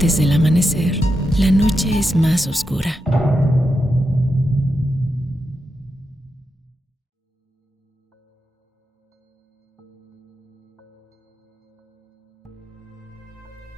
Antes del amanecer, la noche es más oscura.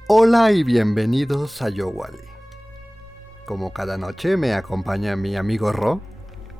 Hola y bienvenidos a Yowali. Como cada noche me acompaña mi amigo Ro.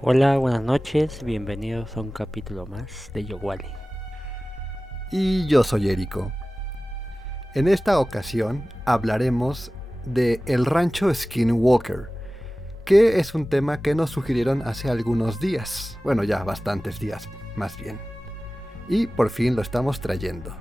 Hola, buenas noches, bienvenidos a un capítulo más de Yowali. Y yo soy Eriko. En esta ocasión hablaremos de el rancho Skinwalker, que es un tema que nos sugirieron hace algunos días, bueno ya bastantes días más bien, y por fin lo estamos trayendo.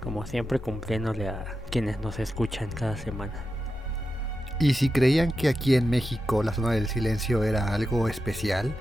Como siempre cumpliéndole a quienes nos escuchan cada semana. Y si creían que aquí en México la zona del silencio era algo especial,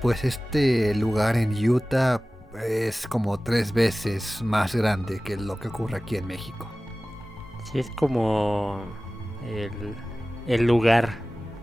pues este lugar en Utah es como tres veces más grande que lo que ocurre aquí en México. Sí, es como el, el lugar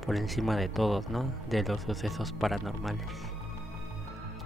por encima de todos, ¿no? De los sucesos paranormales.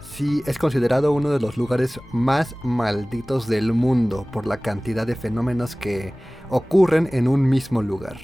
Sí, es considerado uno de los lugares más malditos del mundo por la cantidad de fenómenos que ocurren en un mismo lugar.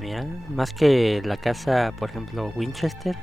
Mira, más que la casa, por ejemplo, Winchester.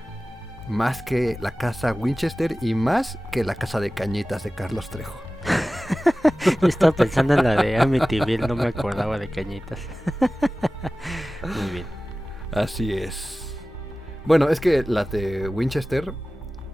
Más que la casa Winchester y más que la casa de cañitas de Carlos Trejo. Yo estaba pensando en la de Amityville, no me acordaba de cañitas. Muy bien. Así es. Bueno, es que la de Winchester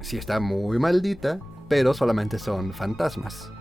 sí está muy maldita, pero solamente son fantasmas.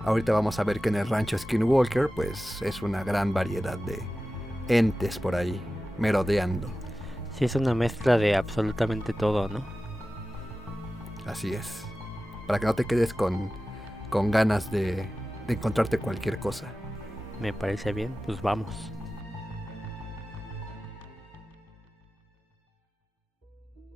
Ahorita vamos a ver que en el rancho Skinwalker, pues es una gran variedad de entes por ahí, merodeando. Sí, es una mezcla de absolutamente todo, ¿no? Así es. Para que no te quedes con, con ganas de, de encontrarte cualquier cosa. Me parece bien, pues vamos.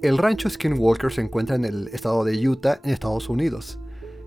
El rancho Skinwalker se encuentra en el estado de Utah, en Estados Unidos,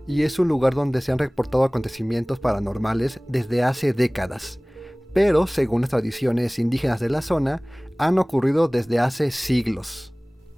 y es un lugar donde se han reportado acontecimientos paranormales desde hace décadas, pero según las tradiciones indígenas de la zona, han ocurrido desde hace siglos.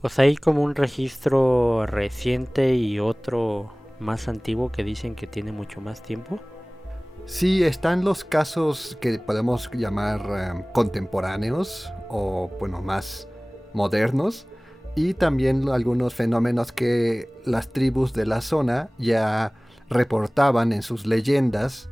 Sea, hay como un registro reciente y otro más antiguo que dicen que tiene mucho más tiempo. Sí, están los casos que podemos llamar eh, contemporáneos o, bueno, más modernos, y también algunos fenómenos que las tribus de la zona ya reportaban en sus leyendas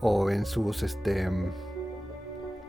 o en sus, este,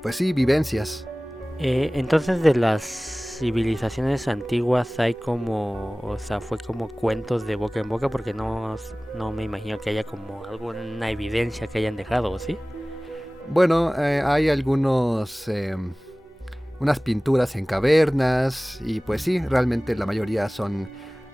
pues sí, vivencias. Eh, entonces de las civilizaciones antiguas hay como, o sea, fue como cuentos de boca en boca porque no, no me imagino que haya como alguna evidencia que hayan dejado, ¿sí? Bueno, eh, hay algunos, eh, unas pinturas en cavernas y pues sí, realmente la mayoría son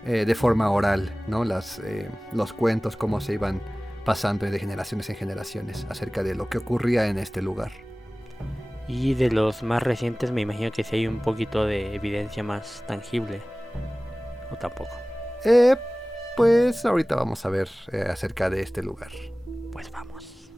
eh, de forma oral, ¿no? Las, eh, los cuentos, cómo se iban pasando de generaciones en generaciones acerca de lo que ocurría en este lugar. Y de los más recientes me imagino que sí hay un poquito de evidencia más tangible. O tampoco. Eh, pues ahorita vamos a ver eh, acerca de este lugar. Pues vamos.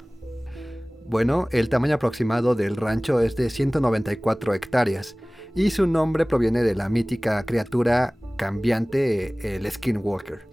Bueno, el tamaño aproximado del rancho es de 194 hectáreas y su nombre proviene de la mítica criatura cambiante, el Skinwalker,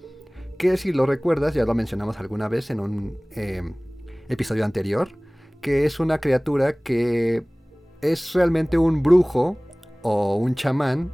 que si lo recuerdas ya lo mencionamos alguna vez en un eh, episodio anterior, que es una criatura que es realmente un brujo o un chamán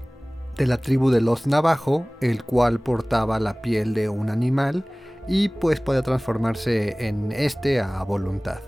de la tribu de los Navajo, el cual portaba la piel de un animal y pues puede transformarse en este a voluntad.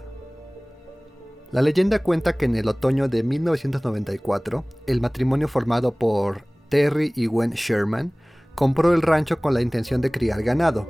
La leyenda cuenta que en el otoño de 1994, el matrimonio formado por Terry y Gwen Sherman compró el rancho con la intención de criar ganado.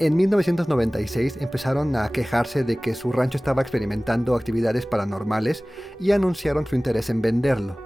En 1996 empezaron a quejarse de que su rancho estaba experimentando actividades paranormales y anunciaron su interés en venderlo.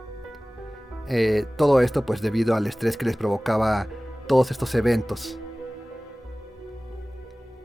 Eh, todo esto pues debido al estrés que les provocaba todos estos eventos.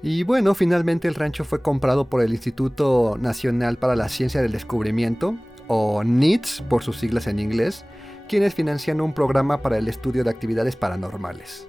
Y bueno, finalmente el rancho fue comprado por el Instituto Nacional para la Ciencia del Descubrimiento, o NITS por sus siglas en inglés, quienes financian un programa para el estudio de actividades paranormales.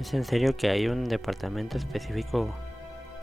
¿Es en serio que hay un departamento específico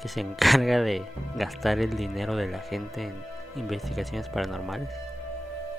que se encarga de gastar el dinero de la gente en investigaciones paranormales?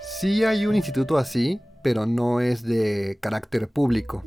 Sí hay un instituto así, pero no es de carácter público.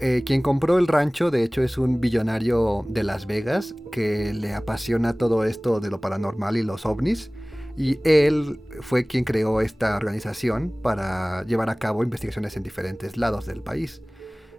eh, quien compró el rancho, de hecho, es un billonario de Las Vegas que le apasiona todo esto de lo paranormal y los ovnis. Y él fue quien creó esta organización para llevar a cabo investigaciones en diferentes lados del país.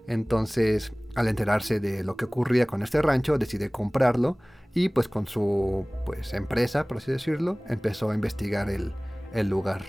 Entonces, al enterarse de lo que ocurría con este rancho, decide comprarlo y pues con su pues empresa, por así decirlo, empezó a investigar el, el lugar.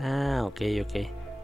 Ah, ok, ok.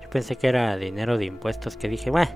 Yo pensé que era dinero de impuestos que dije, bueno,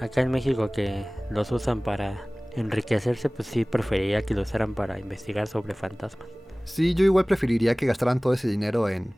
acá en México que los usan para enriquecerse, pues sí preferiría que lo usaran para investigar sobre fantasmas. Sí, yo igual preferiría que gastaran todo ese dinero en,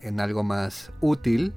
en algo más útil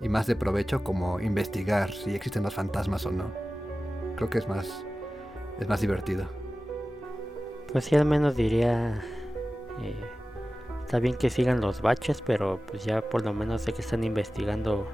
y más de provecho como investigar si existen los fantasmas o no. Creo que es más es más divertido. Pues sí, al menos diría eh, está bien que sigan los baches, pero pues ya por lo menos sé que están investigando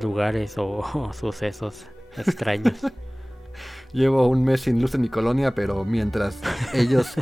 lugares o, o sucesos extraños. Llevo un mes sin luz en mi colonia, pero mientras ellos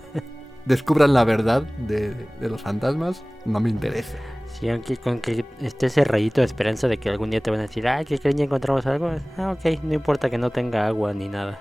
descubran la verdad de, de los fantasmas, no me interesa. Sí, aunque con que esté ese rayito de esperanza de que algún día te van a decir, ah, que creen ya encontramos algo. Ah, ok, no importa que no tenga agua ni nada.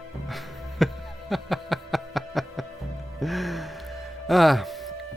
ah,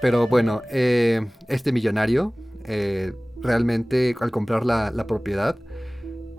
pero bueno, eh, este millonario eh, realmente al comprar la, la, propiedad,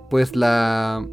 pues la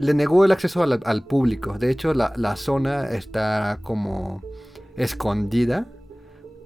le negó el acceso al, al público. De hecho, la, la zona está como escondida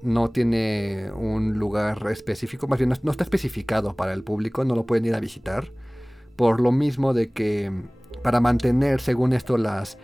no tiene un lugar específico, más bien no, está especificado para el público, no lo pueden ir a visitar. Por lo mismo de que para mantener, según esto, las,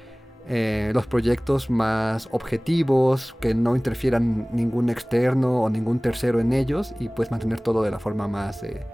eh, los proyectos más objetivos, que no interfieran ningún externo o ningún tercero en ellos y pues mantener todo de la forma más, eh,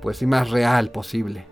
pues, y más real posible.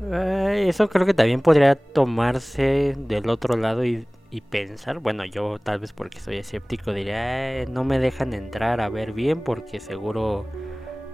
Eh, eso creo que también podría tomarse del otro lado y y pensar, bueno, yo tal vez porque soy escéptico diría, no me dejan entrar a ver bien porque seguro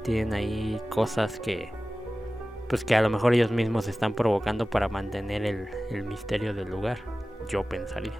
tienen ahí cosas que pues que a lo mejor ellos mismos están provocando para mantener el, el misterio del lugar. Yo pensaría.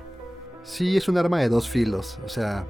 Sí, es un arma de dos filos, o sea,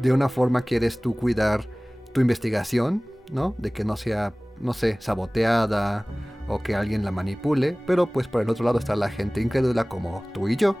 de una forma quieres tú cuidar tu investigación, ¿no? De que no sea, no sé, saboteada o que alguien la manipule, pero pues por el otro lado está la gente incrédula como tú y yo,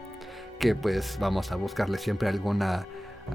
que pues vamos a buscarle siempre alguna,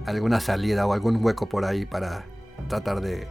alguna salida o algún hueco por ahí para tratar de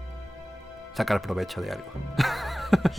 sacar provecho de algo.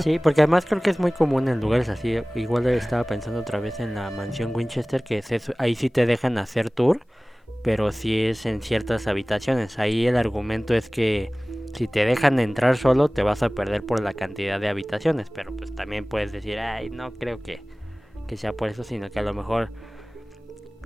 Sí, porque además creo que es muy común en lugares así. Igual estaba pensando otra vez en la mansión Winchester, que es ahí sí te dejan hacer tour, pero sí es en ciertas habitaciones. Ahí el argumento es que si te dejan entrar solo te vas a perder por la cantidad de habitaciones, pero pues también puedes decir, ay, no creo que, que sea por eso, sino que a lo mejor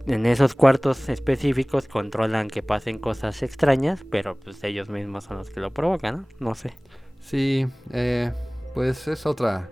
en esos cuartos específicos controlan que pasen cosas extrañas, pero pues ellos mismos son los que lo provocan, ¿no? No sé. Sí, eh, pues es otra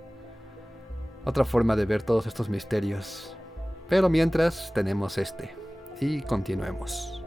otra forma de ver todos estos misterios. Pero mientras tenemos este y continuemos.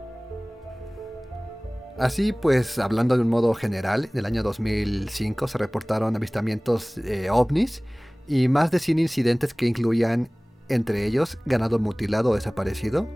Así pues, hablando de un modo general, en el año 2005 se reportaron avistamientos ovnis y más de 100 incidentes que incluían entre ellos ganado mutilado o desaparecido,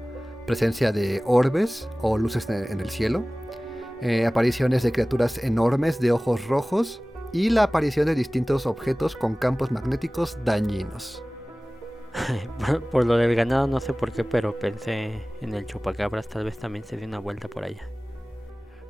presencia de orbes o luces en el cielo, eh, apariciones de criaturas enormes de ojos rojos y la aparición de distintos objetos con campos magnéticos dañinos. por, lo del ganado no sé por qué, pero pensé en el chupacabras, tal vez también se dio una vuelta por allá.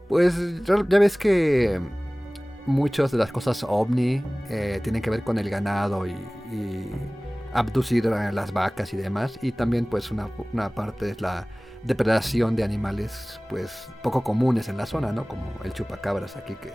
Pues ya ves que muchas de las cosas ovni eh, tienen que ver con el ganado y abducir a las vacas y demás. Y también pues una, parte es la depredación de animales pues poco comunes en la zona, ¿no? Como el chupacabras aquí que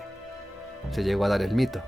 se llegó a dar el mito.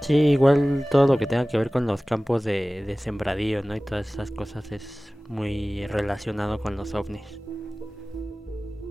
Sí, igual todo lo que tenga que ver con los campos de, de sembradío, ¿no? Y todas esas cosas es muy relacionado con los ovnis.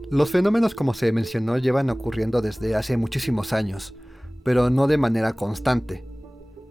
Los fenómenos, como se mencionó, llevan ocurriendo desde hace muchísimos años, pero no de manera constante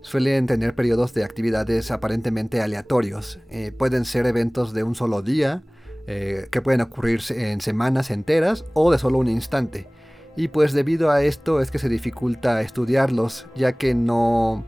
suelen tener periodos de actividades aparentemente aleatorios. Eh, pueden ser eventos de un solo día, eh, que pueden ocurrir en semanas enteras o de solo un instante. Y pues debido a esto es que se dificulta estudiarlos, ya que no,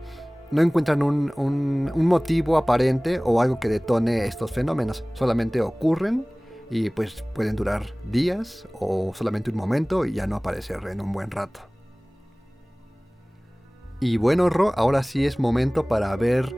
no encuentran un, un, un motivo aparente o algo que detone estos fenómenos. Solamente ocurren y pues pueden durar días o solamente un momento y ya no aparecer en un buen rato. Y bueno, Ro, ahora sí es momento para ver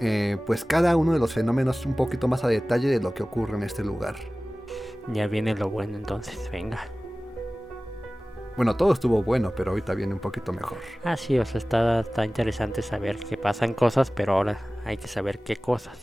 eh, pues cada uno de los fenómenos un poquito más a detalle de lo que ocurre en este lugar. Ya viene lo bueno entonces, venga. Bueno, todo estuvo bueno, pero ahorita viene un poquito mejor. Ah, sí, o sea, está, está interesante saber que pasan cosas, pero ahora hay que saber qué cosas.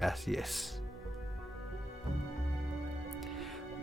Así es.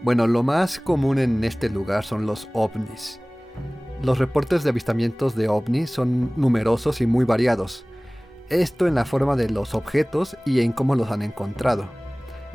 Bueno, lo más común en este lugar son los ovnis. Los reportes de avistamientos de ovnis son numerosos y muy variados. Esto en la forma de los objetos y en cómo los han encontrado.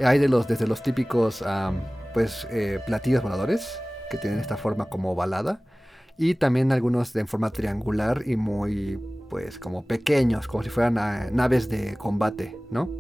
Hay de los desde los típicos pues eh, platillos voladores que tienen esta forma como ovalada y también algunos en forma triangular y muy pues como pequeños, como si fueran ah, naves de combate, ¿no?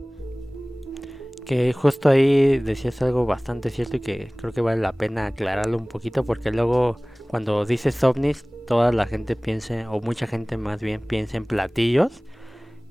Que justo ahí decías algo bastante cierto y que creo que vale la pena aclararlo un poquito porque luego cuando dices ovnis toda la gente piensa o mucha gente más bien piensa en platillos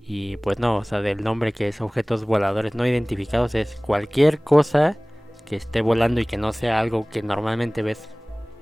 y pues no, o sea, del nombre que es objetos voladores no identificados es cualquier cosa que esté volando y que no sea algo que normalmente ves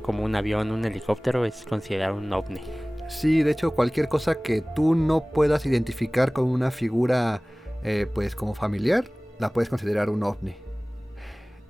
como un avión, un helicóptero, es considerado un ovni. Sí, de hecho cualquier cosa que tú no puedas identificar con una figura eh, pues como familiar la puedes considerar un ovni.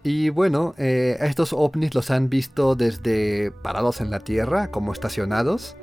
Y bueno, eh, estos ovnis los han visto desde parados en la Tierra, como estacionados,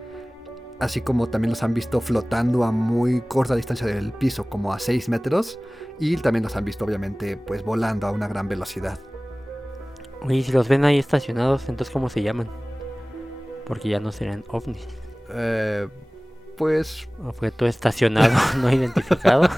así como también los han visto flotando a muy corta distancia del piso, como a 6 metros, y también los han visto obviamente pues volando a una gran velocidad. Oye, si los ven ahí estacionados, entonces ¿cómo se llaman? Porque ya no serían ovnis. Eh, pues... Objeto estacionado, no identificado.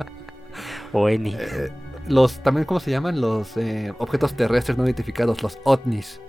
o ENI. Eh, los, también, ¿cómo se llaman? Los eh, objetos terrestres no identificados, los OTNIs.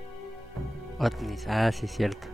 OTNIs, ah, sí, cierto.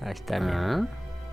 Ahí está, ah.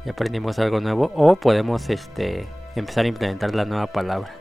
Ya aprendimos algo nuevo. O podemos este, empezar a implementar la nueva palabra.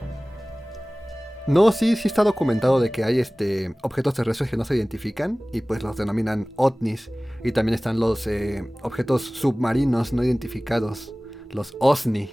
No, sí, sí está documentado de que hay este, objetos terrestres que no se identifican y pues los denominan OTNIs. Y también están los eh, objetos submarinos no identificados, los OSNI.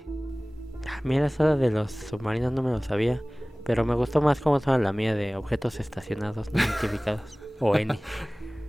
Ah, mira, eso de los submarinos no me lo sabía. Pero me gustó más cómo suena la mía de objetos estacionados no identificados. o N.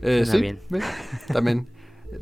Eh, sí, bien. también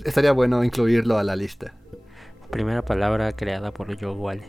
estaría bueno incluirlo a la lista. Primera palabra creada por Joe Wale.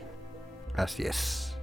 Así es.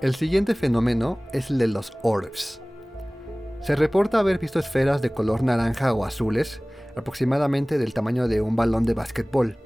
El siguiente fenómeno es el de los orbs. Se reporta haber visto esferas de color naranja o azules, aproximadamente del tamaño de un balón de básquetbol.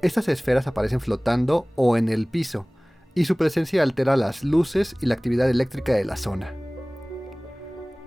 Estas esferas aparecen flotando o en el piso, y su presencia altera las luces y la actividad eléctrica de la zona.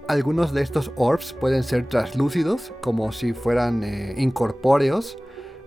Algunos de estos orbs pueden ser translúcidos, como si fueran eh, incorpóreos,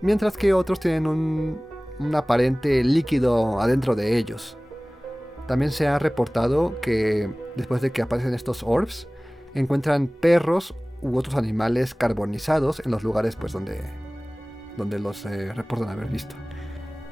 mientras que otros tienen un, un aparente líquido adentro de ellos. También se ha reportado que después de que aparecen estos orbs, encuentran perros u otros animales carbonizados en los lugares pues, donde, donde los eh, reportan haber visto.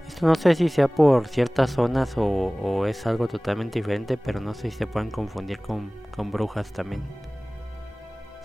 Esto no sé si sea por ciertas zonas o, es algo totalmente diferente, pero no sé si se pueden confundir con, brujas también.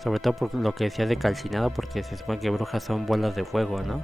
Sobre todo por lo que decía de calcinado, porque se supone que brujas son bolas de fuego, ¿no?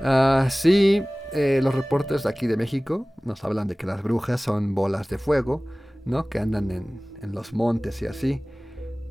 Ah, sí, eh, los reportes de aquí de México nos hablan de que las brujas son bolas de fuego, ¿no? Que andan en, en los montes y así.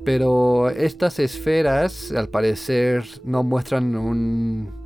Pero estas esferas, al parecer, no muestran un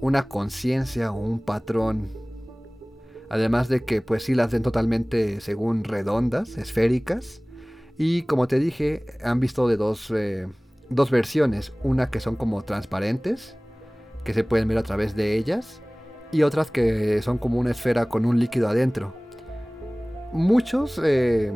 una conciencia o un patrón. Además de que pues sí las ven totalmente según redondas, esféricas. Y como te dije, han visto de dos, eh, dos versiones. Una que son como transparentes, que se pueden ver a través de ellas. Y otras que son como una esfera con un líquido adentro. Muchos eh,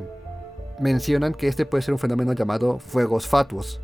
mencionan que este puede ser un fenómeno llamado fuegos fatuos.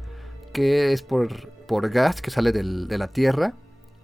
Que es por, por gas que sale de la Tierra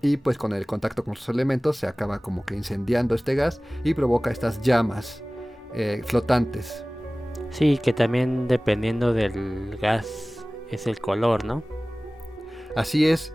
y pues con el contacto con sus elementos se acaba como que incendiando este gas y provoca estas llamas eh, flotantes. Sí, que también dependiendo del gas es el color, ¿no? Así es,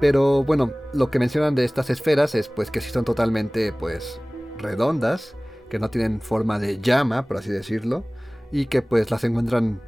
pero bueno, lo que mencionan de estas esferas es pues que sí son totalmente pues redondas, que no tienen forma de llama, por así decirlo, y que pues las encuentran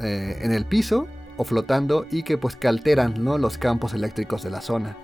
eh, en el piso o flotando y que pues que alteran ¿no? los campos eléctricos de la zona.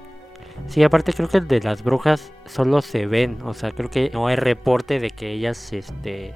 Sí, aparte creo que el de las brujas solo se ven, o sea, creo que no hay reporte de que ellas, este,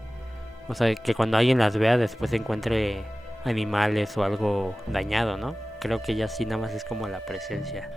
o sea, que cuando alguien las vea después encuentre animales o algo dañado, ¿no? Creo que ya sí nada más es como la presencia.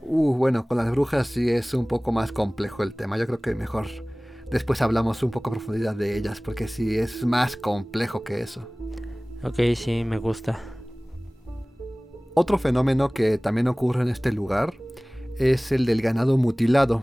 Uh, bueno, con las brujas sí es un poco más complejo el tema. Yo creo que mejor después hablamos un poco a profundidad de ellas, porque sí es más complejo que eso. Ok, sí, me gusta. Otro fenómeno que también ocurre en este lugar es el del ganado mutilado.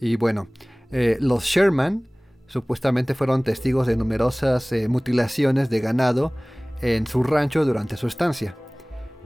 Y bueno, eh, los Sherman supuestamente fueron testigos de numerosas eh, mutilaciones de ganado en su rancho durante su estancia.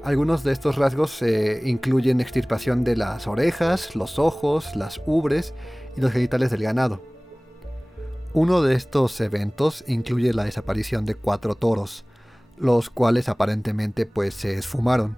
Algunos de estos rasgos eh, incluyen extirpación de las orejas, los ojos, las ubres y los genitales del ganado. Uno de estos eventos incluye la desaparición de cuatro toros, los cuales aparentemente pues se esfumaron.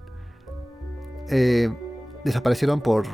Eh, desaparecieron por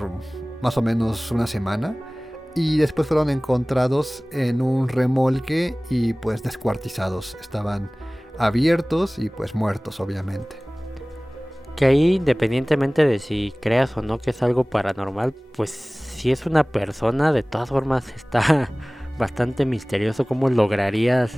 más o menos una semana y después fueron encontrados en un remolque y pues descuartizados. Estaban abiertos y pues muertos obviamente. Que ahí independientemente de si creas o no que es algo paranormal, pues si es una persona de todas formas está bastante misterioso cómo lograrías...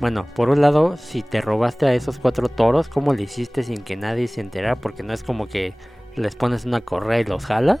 Bueno, por un lado, si te robaste a esos cuatro toros, ¿cómo le hiciste sin que nadie se enterara? Porque no es como que les pones una correa y los jalas.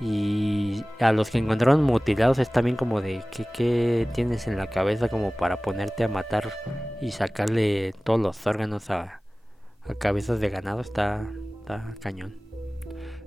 Y a los que encontraron mutilados es también como de ¿qué, tienes en la cabeza como para ponerte a matar y sacarle todos los órganos a, a cabezas de ganado. Está, está cañón.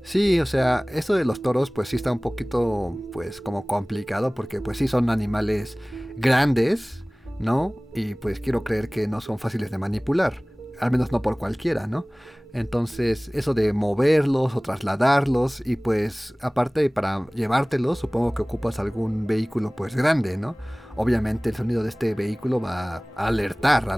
Sí, o sea, esto de los toros pues sí está un poquito pues como complicado porque pues sí son animales grandes, ¿no? Y pues quiero creer que no son fáciles de manipular, al menos no por cualquiera, ¿no? Entonces, eso de moverlos o trasladarlos y pues aparte para llevártelos, supongo que ocupas algún vehículo pues grande, ¿no? Obviamente el sonido de este vehículo va a alertar a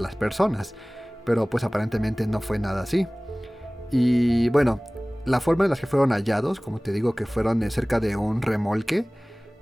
las personas, pero pues aparentemente no fue nada así. Y bueno, la forma en la que fueron hallados, como te digo que fueron cerca de un remolque,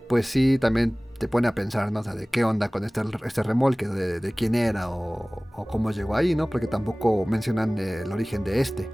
pues sí también te pone a pensar, ¿no? O de qué onda con este, este remolque, de, quién era o, cómo llegó ahí, ¿no? Porque tampoco mencionan el origen de este.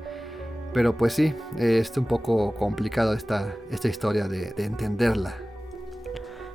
Pero pues sí, es un poco complicado esta, esta historia de, entenderla.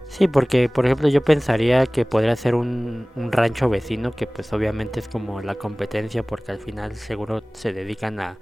Sí, porque por ejemplo yo pensaría que podría ser un, un, rancho vecino que pues obviamente es como la competencia porque al final seguro se dedican a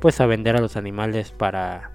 pues a vender a los animales para,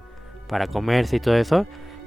para comerse y todo eso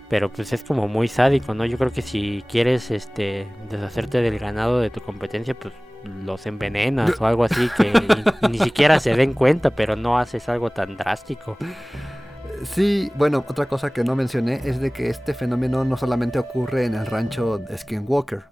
pero pues es como muy sádico, ¿no? Yo creo que si quieres este deshacerte del ganado de tu competencia, pues los envenenas o algo así que ni, siquiera se den cuenta, pero no haces algo tan drástico. Sí, bueno, otra cosa que no mencioné es de que este fenómeno no solamente ocurre en el rancho Skinwalker,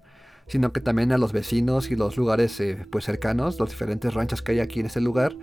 sino que también a los vecinos y los lugares eh, pues cercanos, los diferentes ranchos que hay aquí en ese lugar,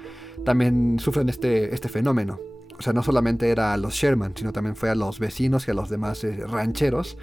también sufren este, este fenómeno o sea, no solamente era a los Sherman, sino también fue a los vecinos y a los demás eh, rancheros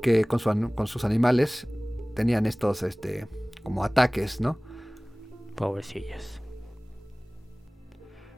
que con, con, sus animales tenían estos, este, como ataques, ¿no? Pobrecillos.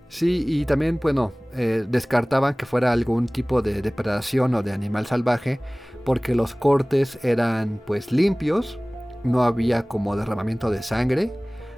Sí, y también, bueno, eh, descartaban que fuera algún tipo de depredación o de animal salvaje, porque los cortes eran pues limpios, no había como derramamiento de sangre,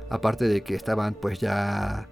aparte de que estaban pues ya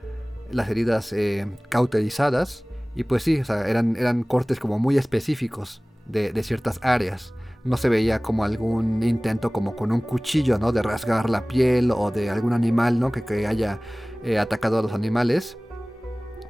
las heridas eh, cauterizadas. Y pues sí, eran, eran cortes como muy específicos de, ciertas áreas. No se veía como algún intento como con un cuchillo, ¿no? De rasgar la piel o de algún animal, ¿no? Que, haya eh, atacado a los animales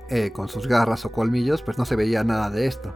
eh, con sus garras o colmillos, pues no se veía nada de esto.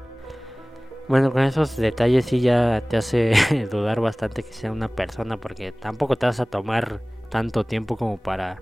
Bueno, con esos detalles sí ya te hace dudar bastante que sea una persona, porque tampoco te vas a tomar tanto tiempo como para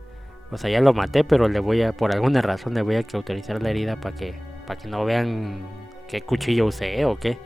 o sea, ya lo maté, pero le voy a, por alguna razón, le voy a cauterizar la herida para que, para que no vean qué cuchillo usé o qué.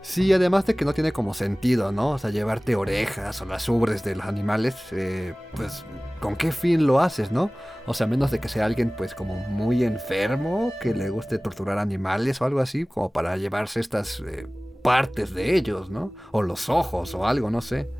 Sí, además de que no tiene como sentido, ¿no? O sea, llevarte orejas o las ubres de los animales, eh, pues, ¿con qué fin lo haces, no? O sea, menos de que sea alguien, pues, como muy enfermo, que le guste torturar animales o algo así, como para llevarse estas eh, partes de ellos, ¿no? O los ojos o algo, no sé.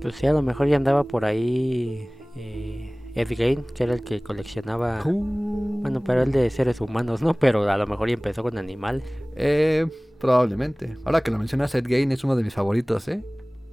Pues sí, a lo mejor ya andaba por ahí eh, Ed Gain, que era el que coleccionaba. Uh. Bueno, pero el de seres humanos, ¿no? Pero a lo mejor ya empezó con animales. Eh, probablemente. Ahora que lo mencionas, Ed Gain es uno de mis favoritos, ¿eh?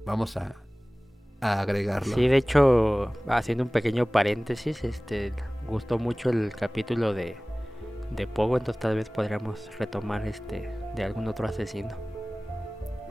Vamos a, a agregarlo. Sí, de hecho, haciendo un pequeño paréntesis, este gustó mucho el capítulo de, de Pogo, entonces tal vez podríamos retomar este de algún otro asesino.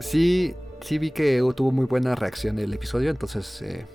Sí, sí vi que tuvo muy buena reacción el episodio, entonces eh,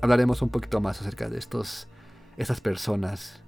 hablaremos un poquito más acerca de estos estas personas.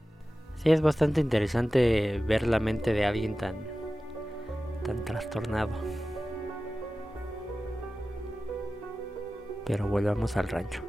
Sí, es bastante interesante ver la mente de alguien tan, tan trastornado. Pero volvamos al rancho.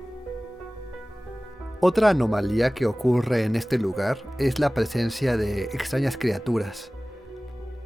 Otra anomalía que ocurre en este lugar es la presencia de extrañas criaturas.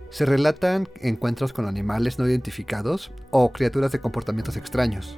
Se relatan encuentros con animales no identificados o criaturas de comportamientos extraños.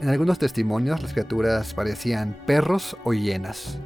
En algunos testimonios las criaturas parecían perros o hienas.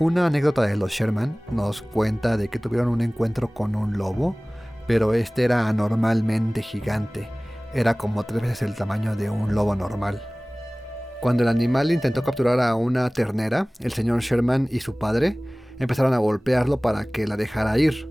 Una anécdota de los Sherman nos cuenta de que tuvieron un encuentro con un lobo, pero este era anormalmente gigante, era como tres veces el tamaño de un lobo normal. Cuando el animal intentó capturar a una ternera, el señor Sherman y su padre empezaron a golpearlo para que la dejara ir.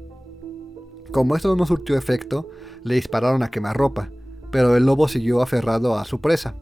Como esto no surtió efecto, le dispararon a quemarropa, pero el lobo siguió aferrado a su presa.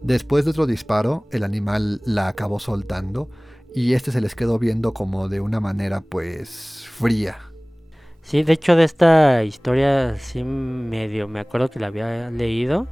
Después de otro disparo, el animal la acabó soltando y este se les quedó viendo como de una manera pues fría. Sí, de hecho de esta historia sí medio me acuerdo que la había leído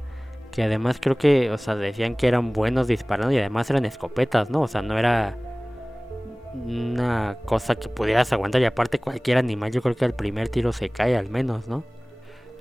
que además creo que, o sea, decían que eran buenos disparando y además eran escopetas, ¿no? O sea, no era una cosa que pudieras aguantar y aparte cualquier animal yo creo que al primer tiro se cae al menos, ¿no?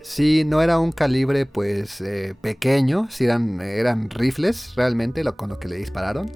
Sí, no era un calibre pues eh, pequeño, sí eran, eran rifles realmente lo, con lo que le dispararon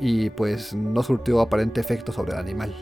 y pues no surtió aparente efecto sobre el animal.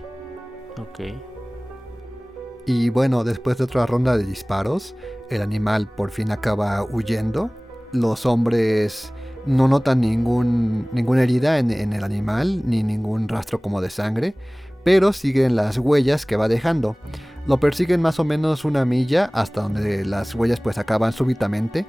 Ok. Y bueno, después de otra ronda de disparos, el animal por fin acaba huyendo los hombres no notan ningún, ninguna herida en, el animal, ni ningún rastro como de sangre, pero siguen las huellas que va dejando. Lo persiguen más o menos una milla hasta donde las huellas pues acaban súbitamente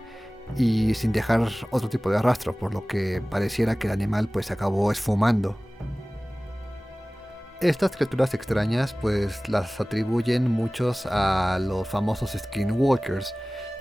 y sin dejar otro tipo de rastro, por lo que pareciera que el animal pues acabó esfumando. Estas criaturas extrañas pues las atribuyen muchos a los famosos skinwalkers,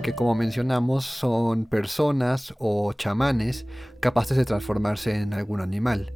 que como mencionamos son personas o chamanes capaces de transformarse en algún animal.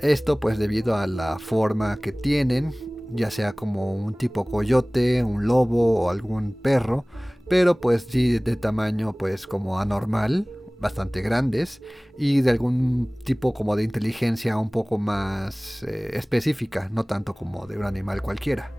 Esto pues debido a la forma que tienen, ya sea como un tipo coyote, un lobo o algún perro, pero pues sí de tamaño pues como anormal, bastante grandes y de algún tipo como de inteligencia un poco más eh, específica, no tanto como de un animal cualquiera.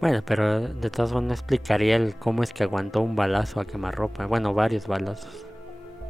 Bueno, pero de todas formas no explicaría el cómo es que aguantó un balazo a quemarropa. Bueno, varios balazos.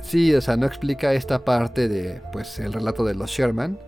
Sí, o sea, no explica esta parte de, pues, el relato de los Sherman.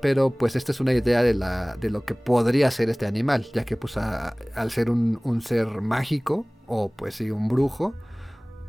Pero, pues, esta es una idea de, la, de lo que podría ser este animal. Ya que, pues, al ser un, un, ser mágico, o, pues, sí, un brujo,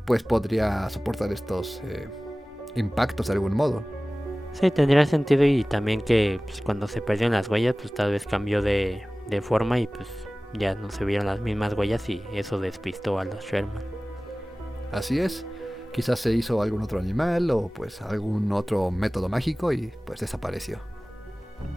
pues podría soportar estos eh, impactos de algún modo. Sí, tendría sentido y también que pues, cuando se perdieron las huellas, pues tal vez cambió de, de, forma y pues ya no se vieron las mismas huellas y eso despistó a los Sherman. Así es, quizás se hizo algún otro animal o pues algún otro método mágico y pues desapareció.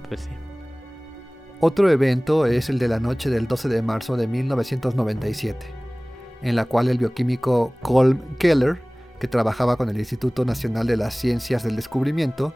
Pues sí. Otro evento es el de la noche del 12 de marzo de 1997 en la cual el bioquímico Colm Keller, que trabajaba con el Instituto Nacional de las Ciencias del Descubrimiento,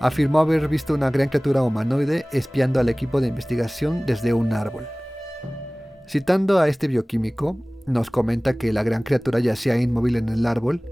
afirmó haber visto una gran criatura humanoide espiando al equipo de investigación desde un árbol. Citando a este bioquímico, nos comenta que la gran criatura yacía inmóvil en el árbol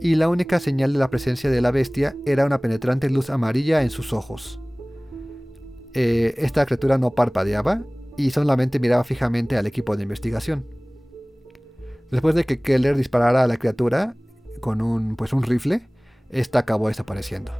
y la única señal de la presencia de la bestia era una penetrante luz amarilla en sus ojos. Eh, esta criatura no parpadeaba y solamente miraba fijamente al equipo de investigación. Después de que Keller disparara a la criatura con un, pues un rifle, esta acabó desapareciendo.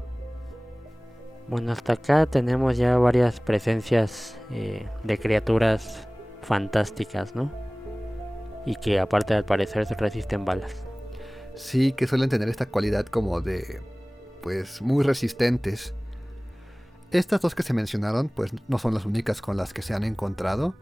Bueno, hasta acá tenemos ya varias presencias eh, de criaturas fantásticas, ¿no? Y que aparte al parecer resisten balas. Sí, que suelen tener esta cualidad como de, pues, muy resistentes. Estas dos que se mencionaron, pues no son las únicas con las que se han encontrado.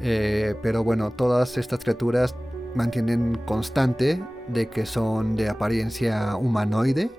Eh, pero bueno, todas estas criaturas mantienen constante de que son de apariencia humanoide,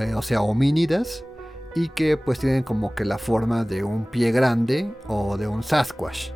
eh, o sea, homínidas, y que pues tienen como que la forma de un pie grande o de un Sasquatch.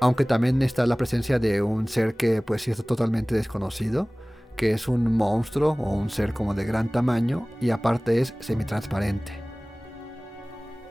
Aunque también está la presencia de un ser que pues es totalmente desconocido, que es un monstruo o un ser como de gran tamaño y aparte es semitransparente.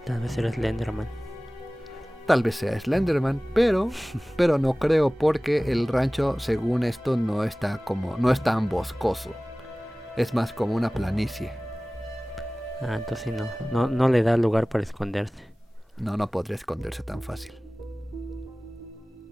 Tal vez eres Slenderman. Tal vez sea Slenderman, pero, pero no creo porque el rancho, según esto, no está como, no es tan boscoso. Es más como una planicie. Ah, entonces no, no, no le da lugar para esconderse. No, no podría esconderse tan fácil.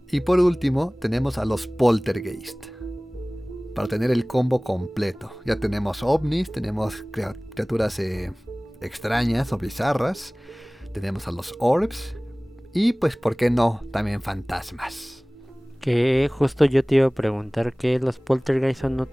Y por último, tenemos a los poltergeist. para tener el combo completo. Ya tenemos ovnis, tenemos criaturas eh, extrañas o bizarras, tenemos a los orbs y pues, ¿por qué no? También fantasmas. Que justo yo te iba a preguntar que los poltergeist son,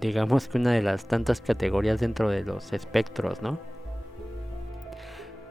digamos que una de las tantas categorías dentro de los espectros, ¿no?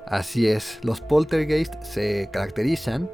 Así es, los poltergeist se caracterizan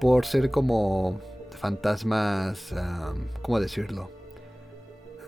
por ser como fantasmas, ¿cómo decirlo?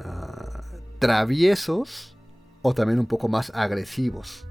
Ah, traviesos o también un poco más agresivos.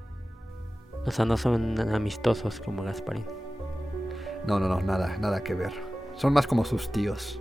O sea, no son amistosos como Gasparín. No, no, no, nada, nada que ver. Son más como sus tíos.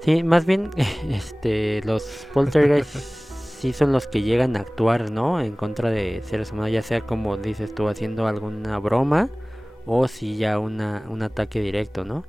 Sí, más bien, este, los poltergeist sí son los que llegan a actuar, ¿no? En contra de seres humanos, ya sea como dices tú, haciendo alguna broma o si ya una, un ataque directo, ¿no?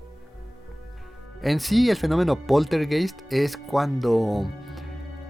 En sí, el fenómeno poltergeist es cuando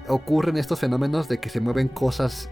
ocurren estos fenómenos de que se mueven cosas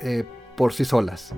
eh, por sí solas.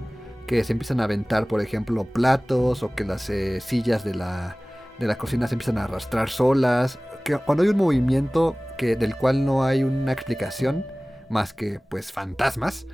Que se empiezan a aventar, por ejemplo, platos o que las eh, sillas de la, de la cocina se empiezan a arrastrar solas. Que cuando hay un movimiento que, del cual no hay una explicación más que pues fantasmas,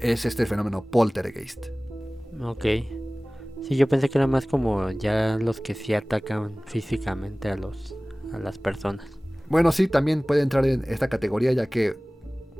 es este fenómeno poltergeist. Ok. Sí, yo pensé que era más como ya los que sí atacan físicamente a los a las personas. Bueno, sí, también puede entrar en esta categoría ya que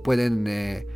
pueden eh,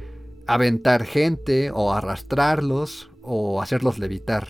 aventar gente o arrastrarlos o hacerlos levitar.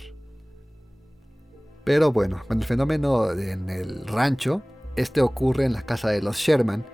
Pero bueno, el fenómeno en el rancho, este ocurre en la casa de los Sherman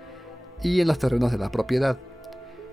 y en los terrenos de la propiedad.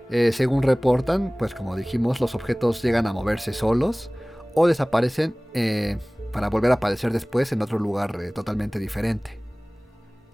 Eh, según reportan, pues como dijimos, los objetos llegan a moverse solos o desaparecen eh, para volver a aparecer después en otro lugar totalmente diferente.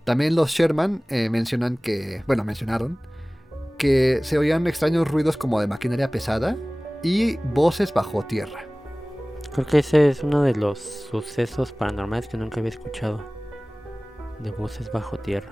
También los Sherman mencionan que, bueno, mencionaron que se oían extraños ruidos como de maquinaria pesada y voces bajo tierra. Creo que ese es uno de los sucesos paranormales que nunca había escuchado. De voces bajo tierra.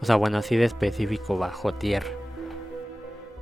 O sea, bueno, así de específico, bajo tierra.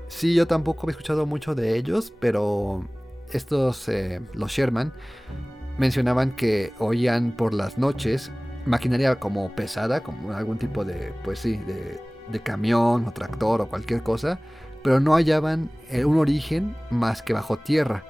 Sí, yo tampoco había escuchado mucho de ellos, pero estos, eh, los Sherman, mencionaban que oían por las noches maquinaria como pesada, como algún tipo de, pues sí, de camión o tractor o cualquier cosa, pero no hallaban eh, un origen más que bajo tierra.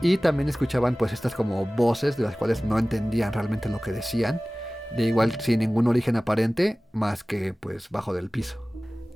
Y también escuchaban pues estas como voces de las cuales no entendían realmente lo que decían, de igual sin ningún origen aparente más que pues bajo del piso.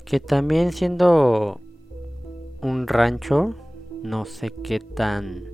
Que también siendo un rancho, no sé qué tan...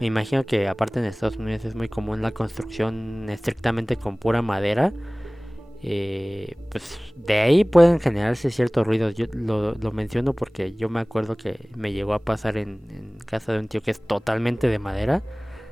Me imagino que aparte en Estados Unidos es muy común la construcción estrictamente con pura madera eh, pues de ahí pueden generarse ciertos ruidos. Yo lo, menciono porque yo me acuerdo que me llegó a pasar en, casa de un tío que es totalmente de madera.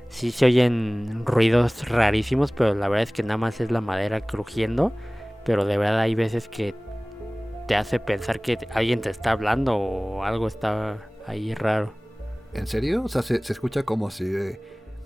Sí se oyen ruidos rarísimos, pero la verdad es que nada más es la madera crujiendo. Pero de verdad hay veces que te hace pensar que alguien te está hablando o algo está ahí raro. ¿En serio? O sea, se, se escucha como si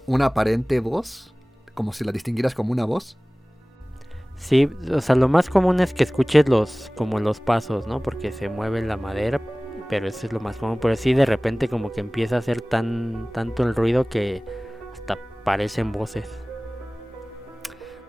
una aparente voz, como si la distinguieras como una voz. Sí, o sea, lo más común es que escuches los como los pasos, ¿no? Porque se mueve la madera, pero eso es lo más común. Pero sí, de repente como que empieza a hacer tan tanto el ruido que hasta parecen voces.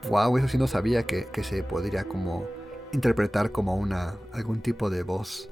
Wow, eso sí no sabía que, se podría como interpretar como una algún tipo de voz.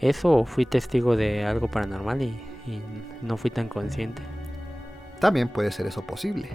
Eso fui testigo de algo paranormal y, y no fui tan consciente. También puede ser eso posible.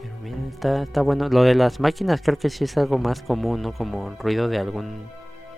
Pero miren, está, está bueno. Lo de las máquinas creo que sí es algo más común, ¿no? Como ruido de algún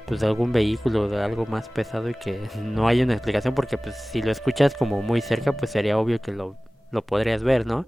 pues de algún vehículo, de algo más pesado y que no hay una explicación porque pues si lo escuchas como muy cerca pues sería obvio que lo, lo podrías ver, ¿no?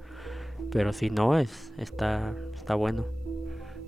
Pero si no, es, está, está bueno.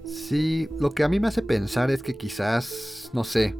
Sí, lo que a mí me hace pensar es que quizás, no sé,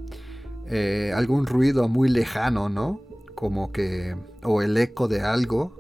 eh, algún ruido muy lejano, ¿no? Como que, o el eco de algo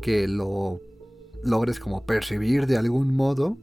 que lo logres como percibir de algún modo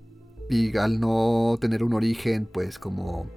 y al no tener un origen pues como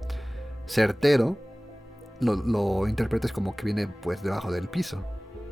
certero, lo, interpretes como que viene pues debajo del piso.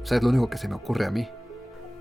O sea, es lo único que se me ocurre a mí.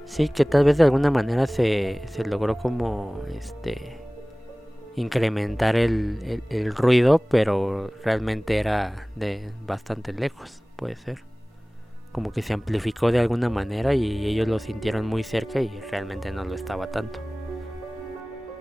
Sí, que tal vez de alguna manera se, se logró como este incrementar el, el, ruido, pero realmente era de bastante lejos, puede ser como que se amplificó de alguna manera y ellos lo sintieron muy cerca y realmente no lo estaba tanto.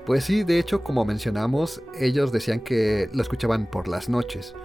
Pues sí, de hecho, como mencionamos, ellos decían que lo escuchaban por las noches.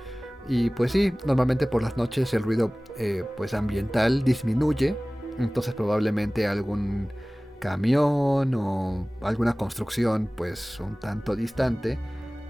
Y pues sí, normalmente por las noches el ruido eh, pues ambiental disminuye, entonces probablemente algún camión o alguna construcción pues un tanto distante,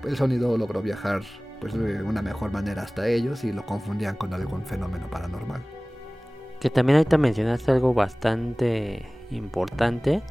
el sonido logró viajar pues de una mejor manera hasta ellos y lo confundían con algún fenómeno paranormal. Que también ahorita mencionaste algo bastante importante.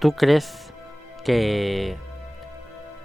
¿Tú crees que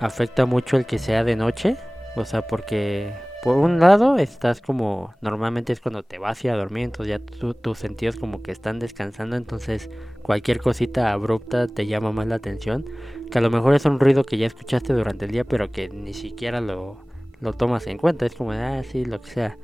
afecta mucho el que sea de noche? O sea, porque por un lado estás como normalmente es cuando te vas a dormir entonces ya tus sentidos como que están descansando entonces cualquier cosita abrupta te llama más la atención que a lo mejor es un ruido que ya escuchaste durante el día pero que ni siquiera lo, lo tomas en cuenta es como ah sí lo que sea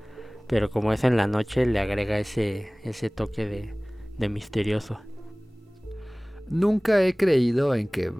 pero como es en la noche le agrega ese ese toque de, de misterioso nunca he creído en que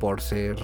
por ser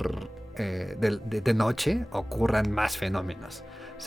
eh, de, de noche ocurran más fenómenos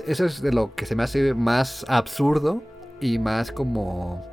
eso es de lo que se me hace más absurdo y más como,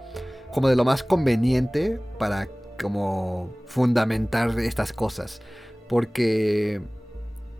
como de lo más conveniente para como fundamentar estas cosas. Porque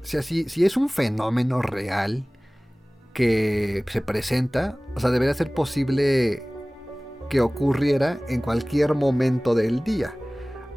si, si es un fenómeno real que se presenta, o sea, debería ser posible que ocurriera en cualquier momento del día.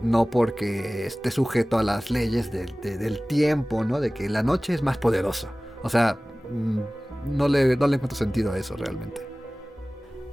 No porque esté sujeto a las leyes del tiempo, ¿no? De que la noche es más poderosa. O sea, mm, no le, no le encuentro sentido a eso realmente.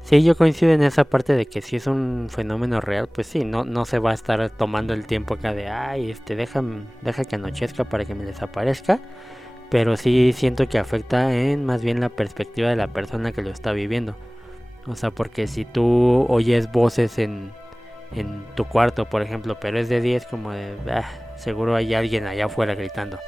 Sí, yo coincido en esa parte de que si es un fenómeno real, pues sí, no, no se va a estar tomando el tiempo acá de, ay, este, deja, deja que anochezca para que me desaparezca. Pero sí siento que afecta en más bien la perspectiva de la persona que lo está viviendo. O sea, porque si tú oyes voces en, en tu cuarto, por ejemplo, pero es de 10 como de, ah, seguro hay alguien allá afuera gritando.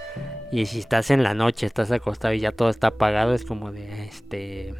Y si estás en la noche, estás acostado y ya todo está apagado, es como de, este,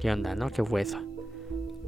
¿qué onda, no? ¿Qué fue eso?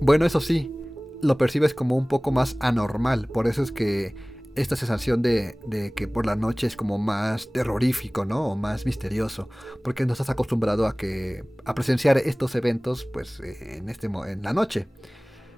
Bueno, eso sí, lo percibes como un poco más anormal, por eso es que esta sensación de, de, que por la noche es como más terrorífico, ¿no? O más misterioso, porque no estás acostumbrado a que a presenciar estos eventos, pues, en este en la noche.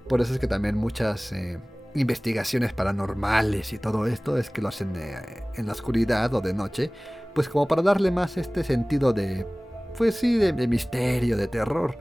Por eso es que también muchas eh, investigaciones paranormales y todo esto es que lo hacen eh, en la oscuridad o de noche, pues como para darle más este sentido de, pues sí, de, misterio, de terror.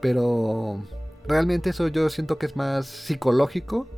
Pero realmente eso yo siento que es más psicológico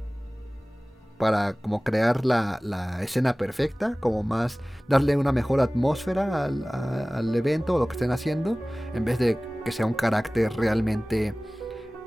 para como crear la, la, escena perfecta, como más darle una mejor atmósfera al, al, evento o lo que estén haciendo, en vez de que sea un carácter realmente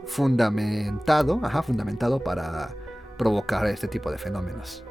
fundamentado, ajá, fundamentado para provocar este tipo de fenómenos.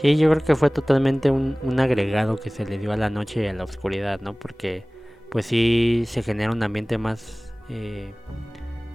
Sí, yo creo que fue totalmente un, agregado que se le dio a la noche y a la oscuridad, ¿no? Porque pues sí se genera un ambiente más eh,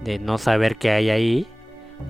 de no saber qué hay ahí.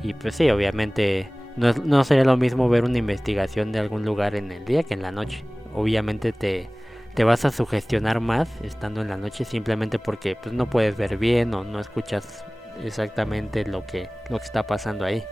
Y pues sí, obviamente no, no sería lo mismo ver una investigación de algún lugar en el día que en la noche. Obviamente te, te vas a sugestionar más estando en la noche simplemente porque pues no puedes ver bien o no escuchas exactamente lo que, lo que está pasando ahí.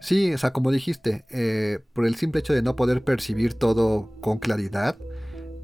Sí, o sea, como dijiste, eh, por el simple hecho de no poder percibir todo con claridad,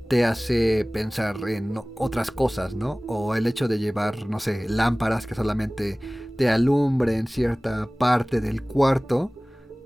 te hace pensar en otras cosas, ¿no? O el hecho de llevar, no sé, lámparas que solamente te alumbren cierta parte del cuarto,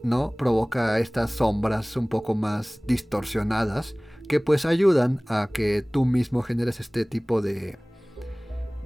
¿no? Provoca estas sombras un poco más distorsionadas que pues ayudan a que tú mismo generes este tipo de,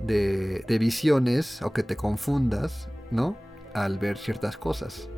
de, de visiones o que te confundas, ¿no? Al ver ciertas cosas.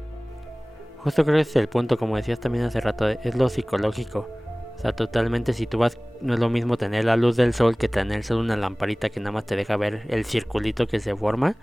Justo creo que es el punto, como decías también hace rato, es lo psicológico. O sea, totalmente si tú vas, no es lo mismo tener la luz del sol que tener solo una lamparita que nada más te deja ver el circulito que se forma.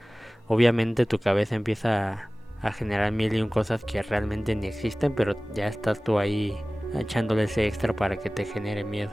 Obviamente tu cabeza empieza a, generar mil y un cosas que realmente ni existen, pero ya estás tú ahí echándole ese extra para que te genere miedo.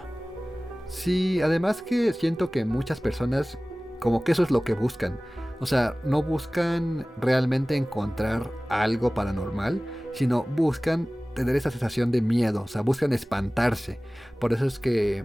Sí, además que siento que muchas personas como que eso es lo que buscan. O sea, no buscan realmente encontrar algo paranormal, sino buscan tener esa sensación de miedo, o sea, buscan espantarse. Por eso es que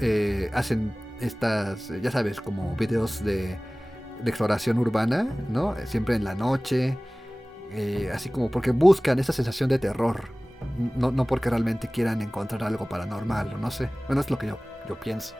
eh, hacen estas, ya sabes, como videos de, exploración urbana, ¿no? Siempre en la noche, eh, así como porque buscan esa sensación de terror, no, no porque realmente quieran encontrar algo paranormal, o no sé. Bueno, es lo que yo, yo pienso.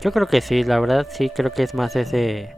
Yo creo que sí, la verdad sí creo que es más ese...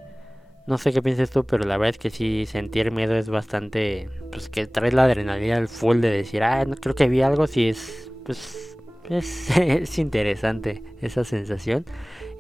No sé qué piensas tú, pero la verdad es que sí, sentir miedo es bastante... Pues que trae la adrenalina al full de decir, ah, no creo que vi algo, si es pues es, es interesante esa sensación.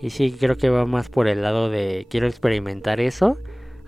Y sí, creo que va más por el lado de quiero experimentar eso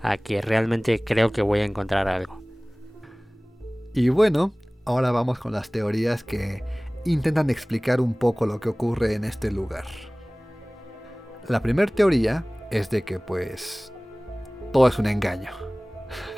a que realmente creo que voy a encontrar algo. Y bueno, ahora vamos con las teorías que intentan explicar un poco lo que ocurre en este lugar. La primera teoría es de que pues todo es un engaño.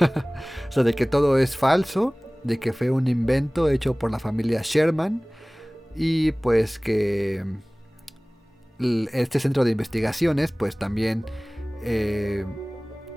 o sea, de que todo es falso, de que fue un invento hecho por la familia Sherman y pues que este centro de investigaciones pues también eh,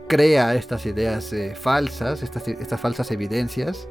crea estas ideas eh, falsas, estas, estas, falsas evidencias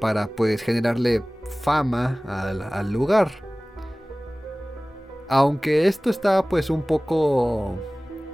para pues generarle fama al, al, lugar. Aunque esto está pues un poco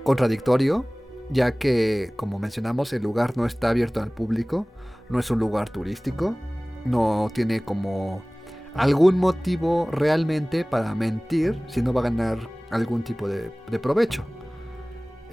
contradictorio, ya que como mencionamos el lugar no está abierto al público, no es un lugar turístico, no tiene como algún motivo realmente para mentir si no va a ganar algún tipo de, provecho.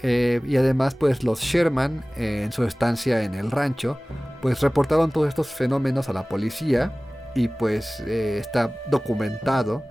Eh, y además, pues los Sherman, eh, en su estancia en el rancho, pues reportaron todos estos fenómenos a la policía y pues eh, está documentado,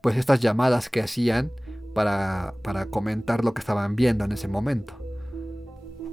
pues estas llamadas que hacían para, para, comentar lo que estaban viendo en ese momento.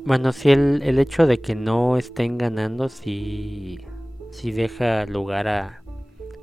Bueno, si el, el hecho de que no estén ganando, si, si deja lugar a,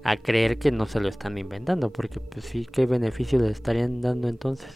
a creer que no se lo están inventando, porque pues sí, ¿qué beneficio le estarían dando entonces?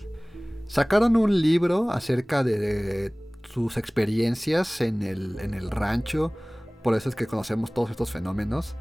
Sacaron un libro acerca de, sus experiencias en el, en el rancho, por eso es que conocemos todos estos fenómenos,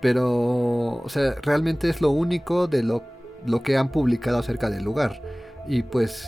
pero, o sea, realmente es lo único de lo, lo que han publicado acerca del lugar, y pues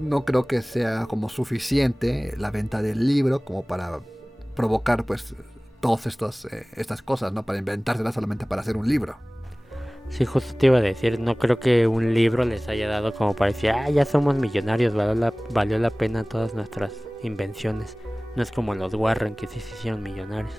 no creo que sea como suficiente la venta del libro como para provocar pues todas estas, eh, estas cosas, ¿no? Para inventárselas solamente para hacer un libro. Sí, justo te iba a decir, no creo que un libro les haya dado como para decir, ah, ya somos millonarios, valió la, valió la pena todas nuestras invenciones. No es como los Warren que sí se hicieron millonarios.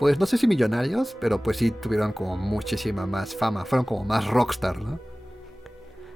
Pues no sé si millonarios, pero pues sí tuvieron como muchísima más fama, fueron como más rockstar, ¿no?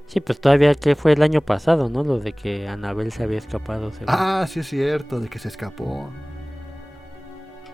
Sí, pues todavía que fue el año pasado, ¿no? Lo de que Anabel se había escapado. Ah, sí es cierto, de que se escapó.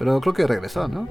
Pero creo que regresó, ¿no?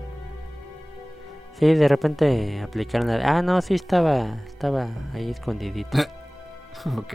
Sí, de repente aplicaron la... Ah, no, sí estaba, estaba ahí escondidito. ok.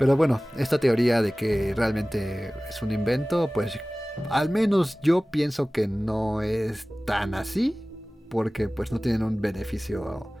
Pero bueno, esta teoría de que realmente es un invento, pues al menos yo pienso que no es tan así, porque pues no tienen un beneficio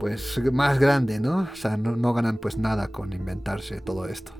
pues más grande, ¿no? O sea, no, no ganan pues nada con inventarse todo esto.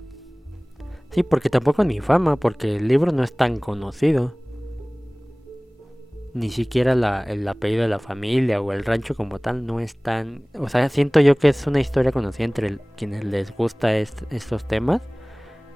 Sí, porque tampoco ni fama, porque el libro no es tan conocido. Ni siquiera la, el apellido de la familia o el rancho como tal no es tan... O sea, siento yo que es una historia conocida entre quienes les gusta estos temas,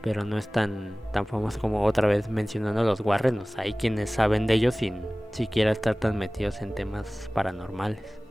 pero no es tan, tan famoso como otra vez mencionando los Warren. O sea, hay quienes saben de ellos sin siquiera estar tan metidos en temas paranormales.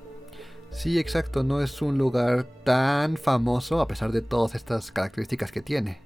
Sí, exacto, no es un lugar tan famoso a pesar de todas estas características que tiene.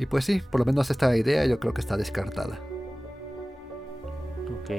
Y pues sí, por lo menos esta idea yo creo que está descartada. Ok.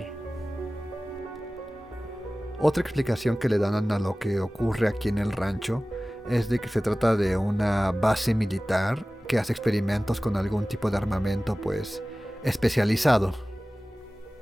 Otra explicación que le dan a lo que ocurre aquí en el rancho es de que se trata de una base militar que hace experimentos con algún tipo de armamento pues especializado.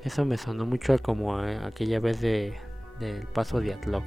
Eso me sonó mucho como aquella vez de, del paso de Atlov.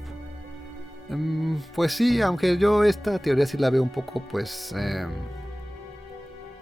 Mm, pues sí, aunque yo esta teoría sí la veo un poco pues... Em,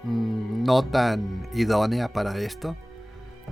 Mm, no tan idónea para esto.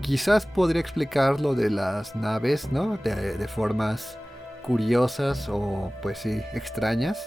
Quizás podría explicar lo de las naves, ¿no? De, formas curiosas o pues sí, extrañas.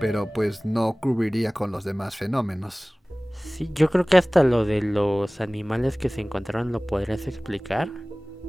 Pero pues no cubriría con los demás fenómenos. Sí, yo creo que hasta lo de los animales que se encontraron lo podrías explicar.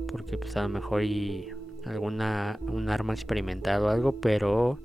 Porque pues a lo mejor y alguna un arma experimental o algo, pero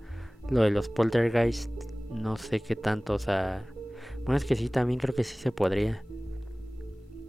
lo de los poltergeist no sé qué tanto, o sea, bueno, es que sí, también creo que sí se podría.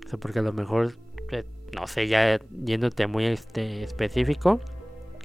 O sea, porque a lo mejor, eh, no sé, ya yéndote muy este, específico,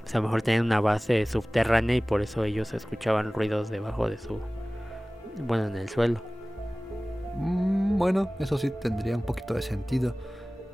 o sea, a lo mejor tenían una base subterránea y por eso ellos escuchaban ruidos debajo de su. Bueno, en el suelo. Mm, bueno, eso sí tendría un poquito de sentido.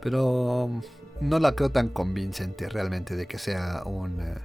Pero mm, no la creo tan convincente realmente de que sea un, eh,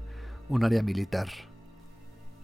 un área militar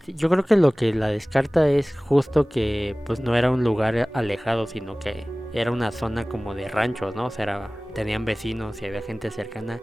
yo creo que lo que la descarta es justo que pues no era un lugar alejado, sino que era una zona como de ranchos, ¿no? O sea, tenían vecinos y había gente cercana.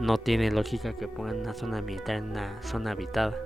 no tiene lógica que pongan una zona militar en una zona habitada.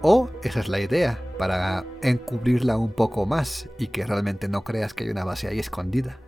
O esa es la idea, para encubrirla un poco más y que realmente no creas que hay una base ahí escondida.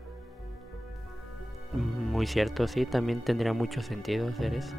Muy cierto, sí, también tendría mucho sentido hacer eso.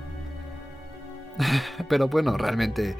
Pero bueno, realmente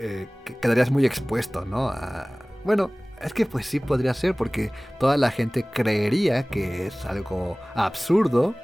eh, quedarías muy expuesto, ¿no? bueno, es que pues sí podría ser porque toda la gente creería que es algo absurdo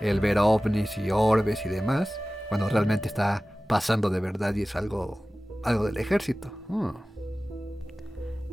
el ver ovnis y orbes y demás, cuando realmente está pasando de verdad y es algo, algo del ejército. Hmm.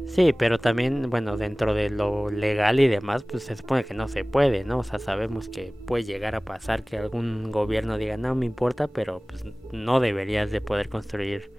Sí, pero también, bueno, dentro de lo legal y demás, pues se supone que no se puede, ¿no? O sea, sabemos que puede llegar a pasar que algún gobierno diga, no me importa, pero pues no deberías de poder construir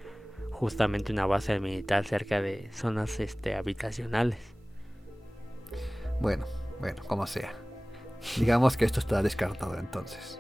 justamente una base militar cerca de zonas este, habitacionales. Bueno, bueno, como sea. Digamos que esto está descartado entonces.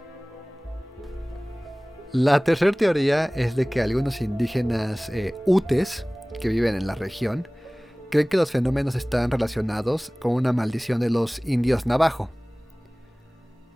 La tercera teoría es de que algunos indígenas eh, utes que viven en la región creen que los fenómenos están relacionados con una maldición de los indios navajo.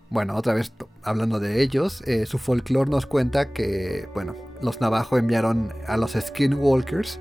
Bueno, otra vez hablando de ellos, eh, su folclore nos cuenta que, bueno, los navajo enviaron a los skinwalkers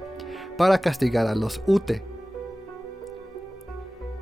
para castigar a los ute.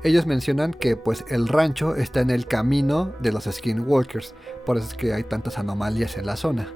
Ellos mencionan que pues el rancho está en el camino de los skinwalkers, por eso es que hay tantas anomalías en la zona.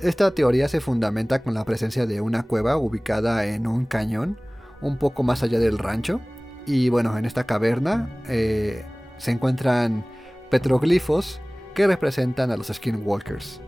Esta teoría se fundamenta con la presencia de una cueva ubicada en un cañón un poco más allá del rancho. Y bueno, en esta caverna eh, se encuentran petroglifos que representan a los skinwalkers.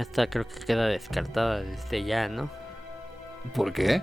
Esta creo que queda descartada desde ya, ¿no? ¿Por qué?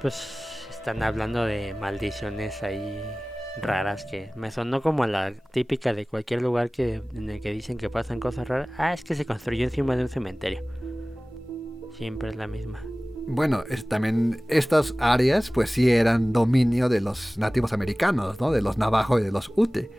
Pues están hablando de maldiciones ahí raras que me sonó como la típica de cualquier lugar que en el que dicen que pasan cosas raras. Ah, es que se construyó encima de un cementerio. Siempre es la misma. Bueno, también estas áreas pues sí eran dominio de los nativos americanos, ¿no? De los navajo y de los ute.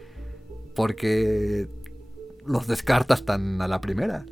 Porque los descartas tan a la primera.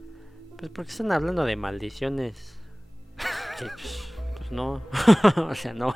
Pues porque están hablando de maldiciones. pues, pues no. o sea, no.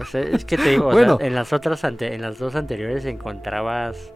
o sea, es que te digo, en las otras en las dos anteriores encontrabas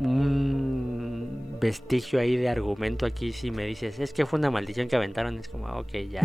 un vestigio ahí de argumento aquí si me dices, es que fue una maldición que aventaron, es como, ok, ya.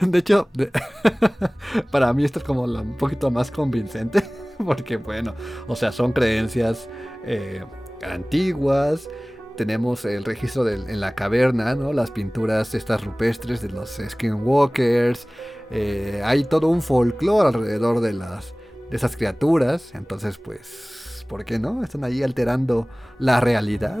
De hecho, para mí esto es como un poquito más convincente, porque bueno, o sea, son creencias eh, antiguas, tenemos el registro en la caverna, ¿no? Las pinturas estas rupestres de los skinwalkers, eh, hay todo un folclore alrededor de las de esas criaturas, entonces pues ¿por qué no? Están ahí alterando la realidad.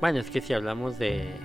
Bueno, es que si hablamos de,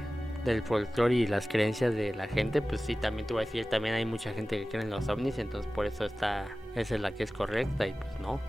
del folclore y las creencias de la gente, pues sí, también te voy a decir, también hay mucha gente que cree en los ovnis, entonces por eso está, esa es la que es correcta y pues no.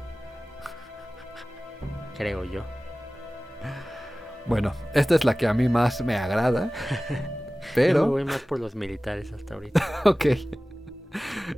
Creo yo. Bueno, esta es la que a mí más me agrada. Pero. Yo voy más por los militares hasta ahorita. ok.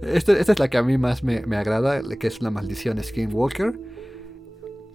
Esta, esta, es la que a mí más me, me agrada, que es la maldición Skinwalker.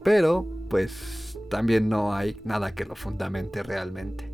Pero, pues, también no hay nada que lo fundamente realmente.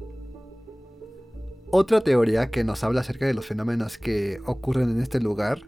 Otra teoría que nos habla acerca de los fenómenos que ocurren en este lugar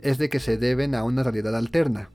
es de que se deben a una realidad alterna.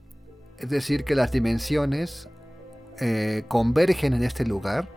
Es decir, que las dimensiones eh, convergen en este lugar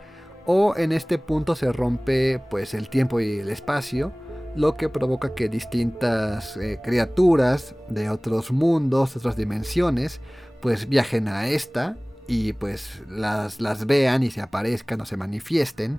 o en este punto se rompe pues el tiempo y el espacio, lo que provoca que distintas eh, criaturas de otros mundos, otras dimensiones, pues viajen a esta y pues las, las vean y se aparezcan o se manifiesten,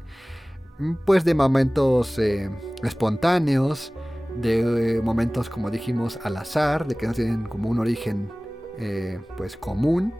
pues de momentos eh, espontáneos, de eh, momentos como dijimos al azar, de que no tienen como un origen eh, pues común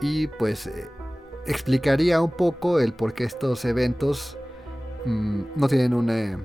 y pues explicaría un poco el por qué estos eventos mm, no tienen una,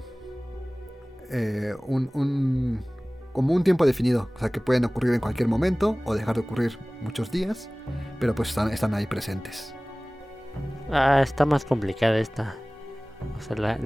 un como un tiempo definido, o sea que pueden ocurrir en cualquier momento o dejar de ocurrir muchos días, pero pues están, están ahí presentes. Ah, está más complicada esta. O sea, la,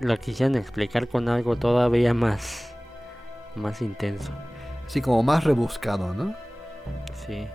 la, quisieron explicar con algo todavía más, más intenso. Sí, como más rebuscado, ¿no? Sí.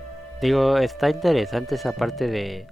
Digo, está interesante esa parte de,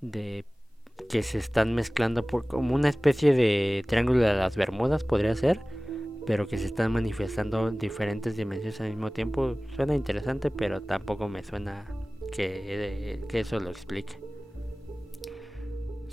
de que se están mezclando por como una especie de triángulo de las Bermudas, podría ser pero que se están manifestando diferentes dimensiones al mismo tiempo. Suena interesante, pero tampoco me suena que, que eso lo explique.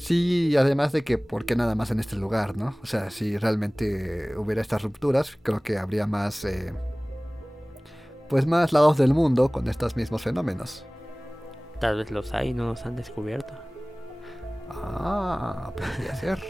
Sí, además de que, ¿por qué nada más en este lugar, no? O sea, si realmente hubiera estas rupturas, creo que habría más, eh, pues más lados del mundo con estos mismos fenómenos. Tal vez los hay no los han descubierto. Ah, podría ser,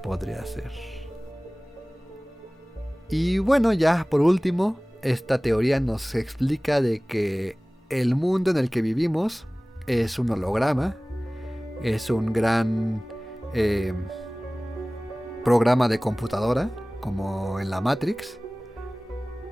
podría ser. Y bueno, ya por último, esta teoría nos explica de que el mundo en el que vivimos es un holograma, es un gran eh, programa de computadora, como en la Matrix,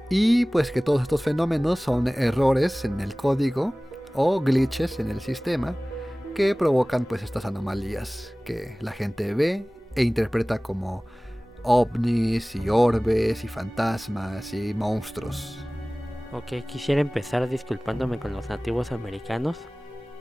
y pues que todos estos fenómenos son errores en el código o glitches en el sistema que provocan pues estas anomalías que la gente ve e interpreta como ovnis y orbes y fantasmas y monstruos. Ok, quisiera empezar disculpándome con los nativos americanos.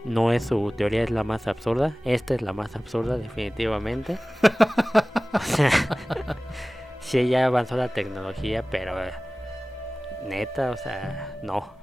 No es su teoría, es la más absurda. Esta es la más absurda, definitivamente. o sea, sí, ya avanzó la tecnología, pero eh, neta, o sea, no.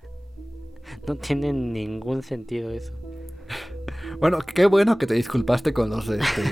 no tiene ningún sentido eso. Bueno, qué bueno que te disculpaste con los, este,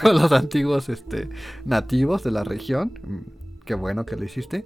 con los antiguos este, nativos de la región. Mm, qué bueno que lo hiciste.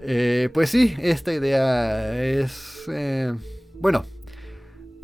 Eh, pues sí, esta idea es... Eh, bueno,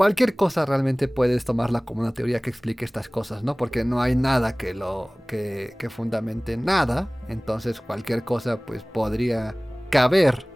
cualquier cosa realmente puedes tomarla como una teoría que explique estas cosas, ¿no? Porque no hay nada que lo que, que fundamente nada. Entonces cualquier cosa pues podría caber,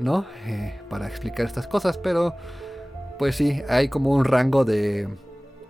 ¿no? Eh, para explicar estas cosas, pero pues sí, hay como un rango de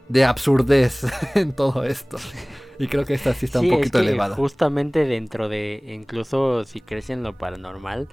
de absurdez en todo esto. Y creo que esta sí está un poquito elevada. Justamente dentro de, incluso si crees en lo paranormal,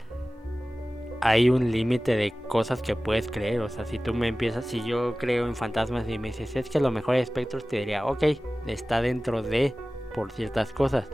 hay un límite de cosas que puedes creer. O sea, si tú me empiezas, si yo creo en fantasmas y me dices, es que a lo mejor espectros, te diría, ok, está dentro de por ciertas cosas.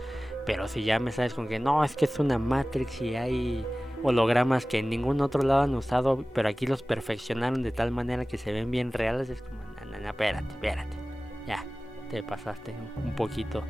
Pero si ya me sabes con que no, es que es una Matrix y hay hologramas que en ningún otro lado han usado, pero aquí los perfeccionaron de tal manera que se ven bien reales, es como, espérate, espérate. Ya, te pasaste un poquito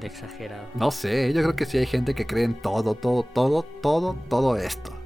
de exagerado. No sé, yo creo que sí hay gente que cree en todo, todo, todo, todo, todo esto.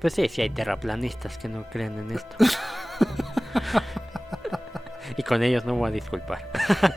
Pues sí, sí hay terraplanistas que no creen en esto. y con ellos no voy a disculpar.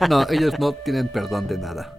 no, ellos no tienen perdón de nada.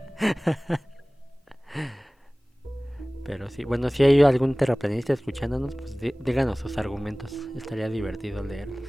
Pero sí, bueno, si hay algún terraplanista escuchándonos, pues díganos sus argumentos. Estaría divertido leerlos.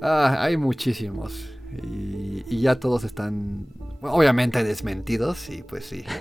Ah, hay muchísimos. Y, ya todos están obviamente desmentidos y pues sí.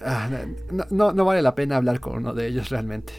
Ah, no, no, vale la pena hablar con uno de ellos realmente.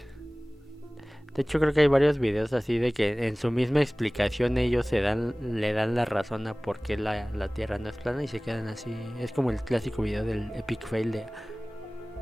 De hecho creo que hay varios videos así de que en su misma explicación ellos se dan, le dan la razón a por qué la, la Tierra no es plana y se quedan así. Es como el clásico video del epic fail de...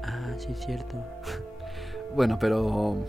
Ah, sí es cierto. Bueno, pero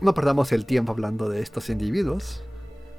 no perdamos el tiempo hablando de estos individuos.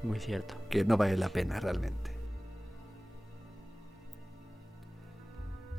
Muy cierto. Que no vale la pena realmente.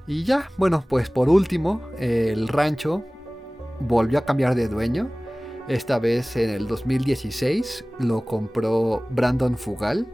Y ya, bueno, pues por último, el rancho volvió a cambiar de dueño. Esta vez en el 2016 lo compró Brandon Fugal,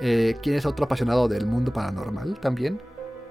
eh, quien es otro apasionado del mundo paranormal también.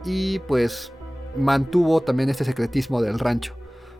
Y pues mantuvo también este secretismo del rancho.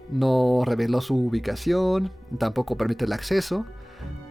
No reveló su ubicación, tampoco permite el acceso.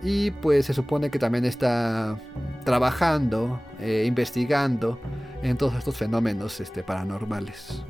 Y pues se supone que también está trabajando, eh, investigando en todos estos fenómenos este, paranormales.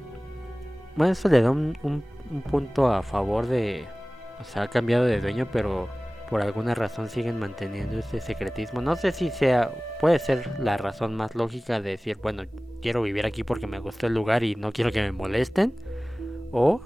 Bueno, eso le da un, punto a favor de... O sea, ha cambiado de dueño, pero por alguna razón siguen manteniendo ese secretismo. No sé si sea, puede ser la razón más lógica de decir, bueno, quiero vivir aquí porque me gusta el lugar y no quiero que me molesten. O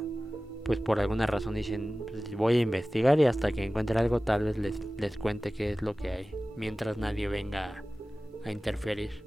pues por alguna razón dicen, pues, voy a investigar y hasta que encuentre algo tal vez les, les cuente qué es lo que hay, mientras nadie venga a interferir.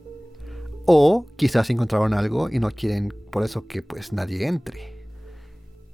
O quizás encontraron algo y no quieren por eso que pues nadie entre.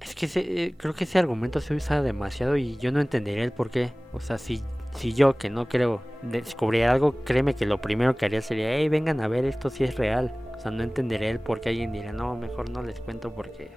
Es que eh, creo que ese argumento se usa demasiado y yo no entendería el por qué. O sea, si, si yo que no creo descubriera algo, créeme que lo primero que haría sería, hey, vengan a ver esto si es real. O sea, no entendería el por qué alguien diría, no, mejor no les cuento porque,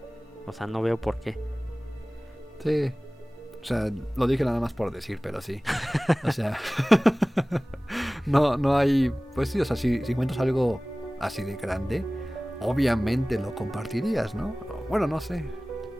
o sea, no veo por qué. Sí. O sea, lo dije nada más por decir, pero sí. O sea, no, no hay. Pues sí, o sea, si, si encuentras algo así de grande, obviamente lo compartirías, ¿no? Bueno, no sé.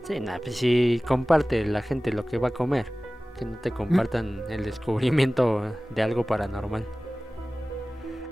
Sí, nada, pues si comparte la gente lo que va a comer, que no te compartan el descubrimiento de algo paranormal.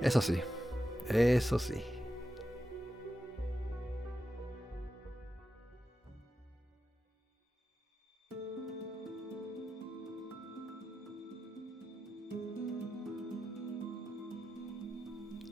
Eso sí, eso sí.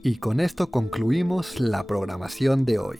Y con esto concluimos la programación de hoy.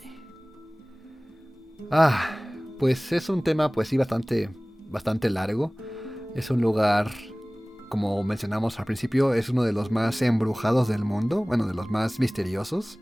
Ah, pues es un tema pues sí bastante bastante largo. Es un lugar como mencionamos al principio, es uno de los más embrujados del mundo, bueno, de los más misteriosos,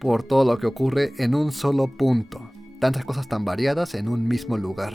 por todo lo que ocurre en un solo punto. Tantas cosas tan variadas en un mismo lugar.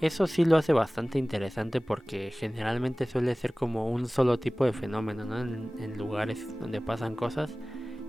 Eso sí lo hace bastante interesante porque generalmente suele ser como un solo tipo de fenómeno, ¿no? En, lugares donde pasan cosas.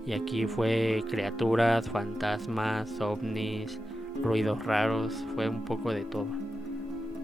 Y aquí fue criaturas, fantasmas, ovnis, ruidos raros, fue un poco de todo.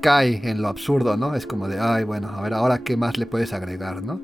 Cae en lo absurdo, ¿no? Es como de, ay, bueno, a ver, ahora qué más le puedes agregar, ¿no?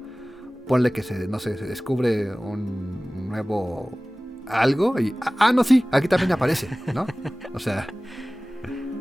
Ponle que se, no sé, se descubre un nuevo algo y, ah, no, sí, aquí también aparece, ¿no? O sea...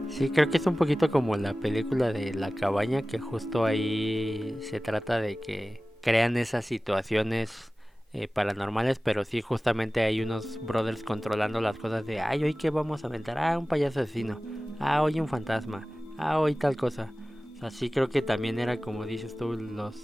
Sí, creo que es un poquito como la película de La cabaña, que justo ahí se trata de que crean esas situaciones eh, paranormales, pero sí, justamente hay unos brothers controlando las cosas de, ay, hoy qué vamos a aventar, ah, un payaso asesino, ah, hoy un fantasma, ah, hoy tal cosa. O sea, sí creo que también era como dices tú, los,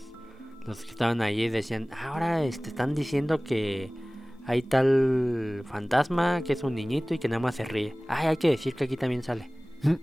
los que estaban ahí decían, ahora este, están diciendo que hay tal fantasma que es un niñito y que nada más se ríe. Ay, hay que decir que aquí también sale.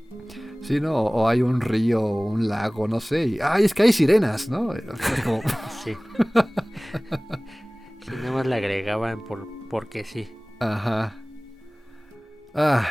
Sí, ¿no? O hay un río, un lago, no sé. Y, ¡Ay, es que hay sirenas! ¿no? sí. sí, nada más le agregaban por, porque sí. Ajá. Ah.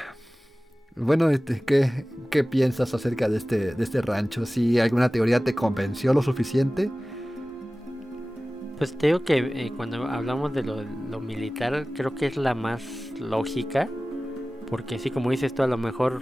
Bueno, este, ¿qué, ¿qué piensas acerca de este, de este rancho? ¿Si alguna teoría te convenció lo suficiente? Pues te digo que eh, cuando hablamos de lo, lo, militar, creo que es la más lógica. Porque sí, como dices tú, a lo mejor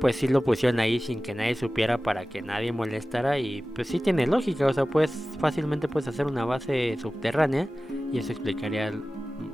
pues sí lo pusieron ahí sin que nadie supiera para que nadie molestara y pues sí tiene lógica, o sea, pues fácilmente puedes hacer una base subterránea y eso explicaría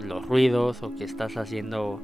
los ruidos o que estás haciendo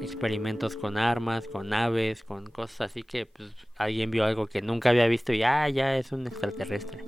experimentos con armas, con naves, con cosas así que pues alguien vio algo que nunca había visto y ah, ya es un extraterrestre.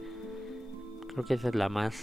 Creo que esa es la más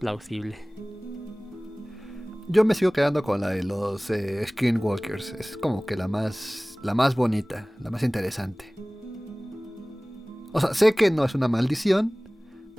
plausible. Yo me sigo quedando con la de los eh, Skinwalkers, es como que la más la más bonita, la más interesante. O sea, sé que no es una maldición,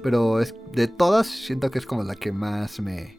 pero es de todas siento que es como la que más me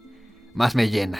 más me llena.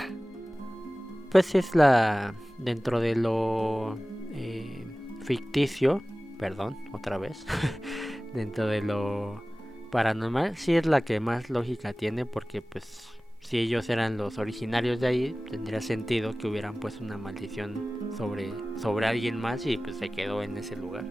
Pues es la dentro de lo eh, ficticio, perdón, otra vez, dentro de lo paranormal, sí es la que más lógica tiene porque pues si ellos eran los originarios de ahí, tendría sentido que hubieran puesto una maldición sobre, sobre alguien más y pues se quedó en ese lugar.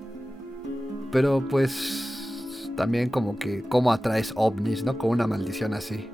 Pero pues también como que cómo atraes ovnis, ¿no? Con una maldición así.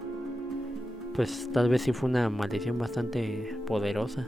Pues tal vez sí fue una maldición bastante poderosa.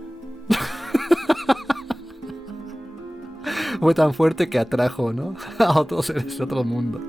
fue tan fuerte que atrajo, ¿no? A otros seres de otro mundo.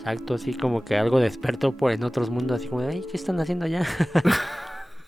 Exacto, así como que algo despertó por en otros mundos, así como de, ay, ¿qué están haciendo allá?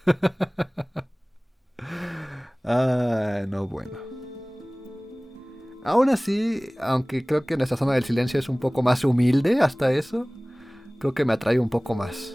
ah, no, bueno. Aún así, aunque creo que nuestra zona del silencio es un poco más humilde hasta eso, creo que me atrae un poco más.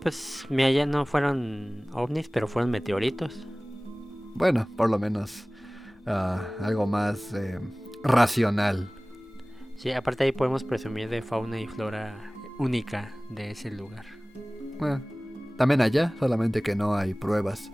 Pues, mi allá no fueron ovnis, pero fueron meteoritos. Bueno, por lo menos ah, algo más eh, racional. Sí, aparte ahí podemos presumir de fauna y flora única de ese lugar. Bueno, también allá, solamente que no hay pruebas.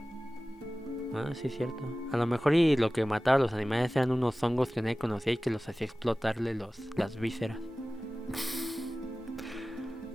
Ah, sí, cierto. A lo mejor y lo que mataba a los animales eran unos hongos que nadie conocía y que los hacía explotarle los, las vísceras.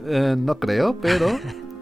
Eh, no creo, pero...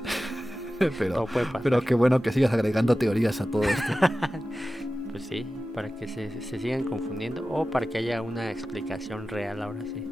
pero, pero qué bueno que sigas agregando teorías a todo esto. pues sí, para que se, se sigan confundiendo o para que haya una explicación real ahora sí.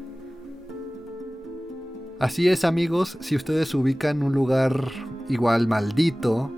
Así es amigos, si ustedes ubican un lugar igual maldito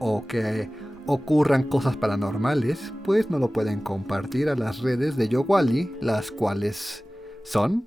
o que ocurran cosas paranormales, pues no lo pueden compartir a las redes de Yowali, las cuales son...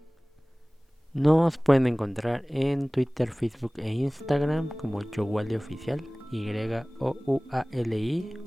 Nos pueden encontrar en Twitter, Facebook e Instagram como Yowali Oficial, Y-O-U-A-L-I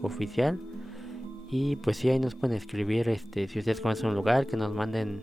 Oficial Y pues sí, ahí nos pueden escribir este, si ustedes conocen un lugar, que nos manden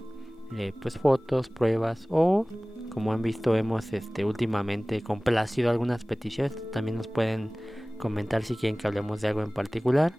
eh, pues fotos, pruebas o como han visto hemos este, últimamente complacido algunas peticiones. También nos pueden comentar si quieren que hablemos de algo en particular.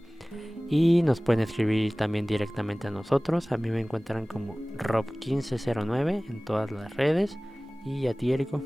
Y nos pueden escribir también directamente a nosotros. A mí me encuentran como Rob1509 en todas las redes. Y a ti, Erico.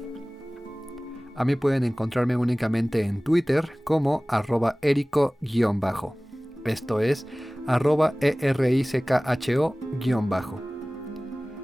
A mí pueden encontrarme únicamente en Twitter como arroba erico-bajo. Esto es arroba ericcho-bajo.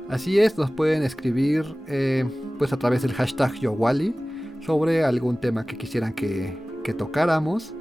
Así es, nos pueden escribir eh, pues a través del hashtag YoWali sobre algún tema que quisieran que, que tocáramos.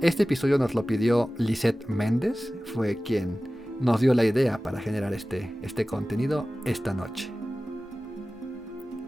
Este episodio nos lo pidió Lisette Méndez, fue quien nos dio la idea para generar este, este contenido esta noche.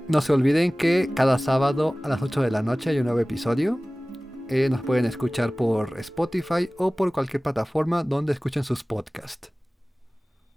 No se olviden que cada sábado a las 8 de la noche hay un nuevo episodio. Eh, nos pueden escuchar por Spotify o por cualquier plataforma donde escuchen sus podcasts.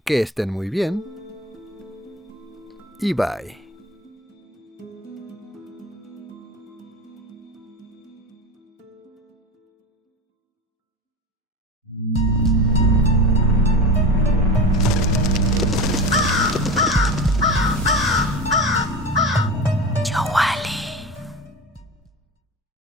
Que estén muy bien. Y bye.